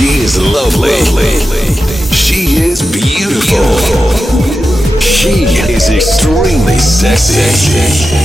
She is lovely. She is beautiful. She is extremely sexy.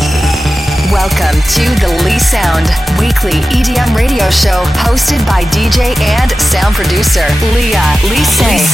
Welcome to the Lee Sound Weekly EDM Radio Show, hosted by DJ and sound producer Leah Lise.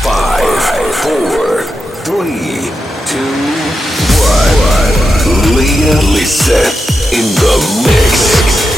Five, four, three, two, one. Leah Lise in the mix.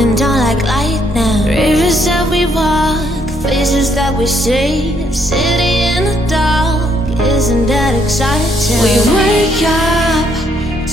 coming down like lightning. Rivers that we walk, faces that we see, city in the dark. Isn't that exciting? We wake up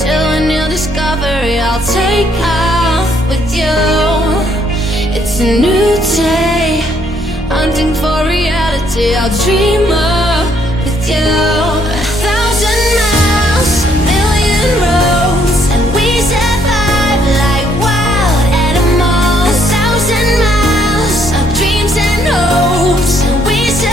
to a new discovery. I'll take off with you. It's a new day, hunting for reality. I'll dream up with you.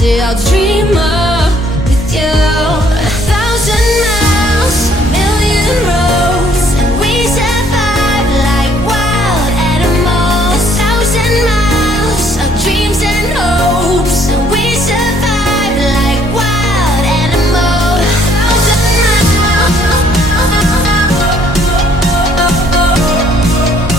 I'll dream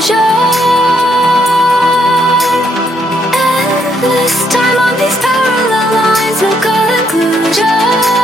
conclusion. Endless time on these parallel lines, no conclusion.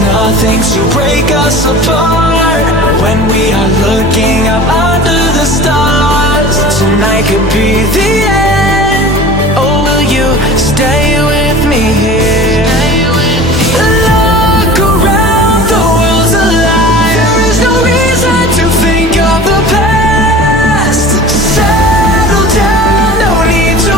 nothing to break us apart When we are looking up under the stars Tonight could be the end Oh, will you stay with me here?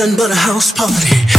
Nothing but a house party.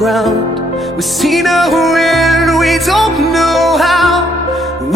ground. We see no end, we don't know how.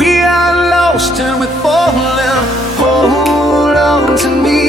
We are lost and we're falling. Hold on to me,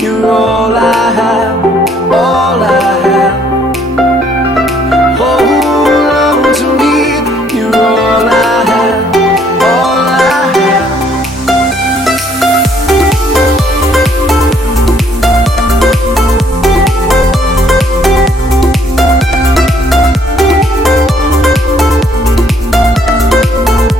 you're all I have, all I have.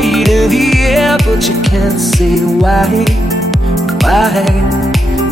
weight in the air, but you can't say why. Why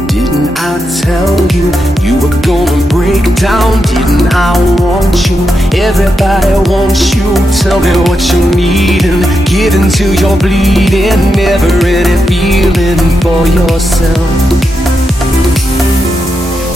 didn't I tell you you were gonna break down? Didn't I want you? Everybody wants you. Tell me what you need and Give until you're bleeding. Never any feeling for yourself.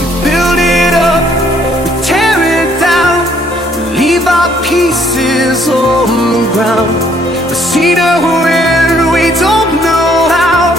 You build it up, tear it down, leave our pieces on the ground see the end. We don't know how.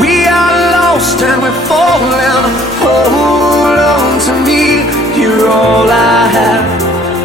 We are lost and we're falling. Hold on to me. You're all I have.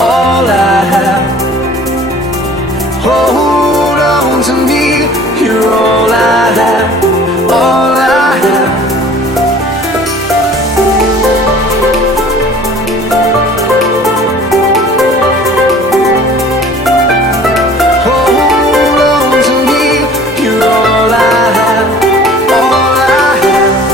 All I have. Hold on to me. You're all I have. All I have.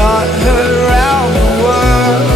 her round the world.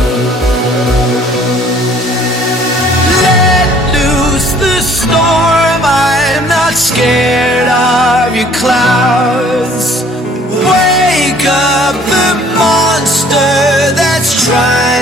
Let loose the storm, I'm not scared of your clouds. Wake up the monster that's trying.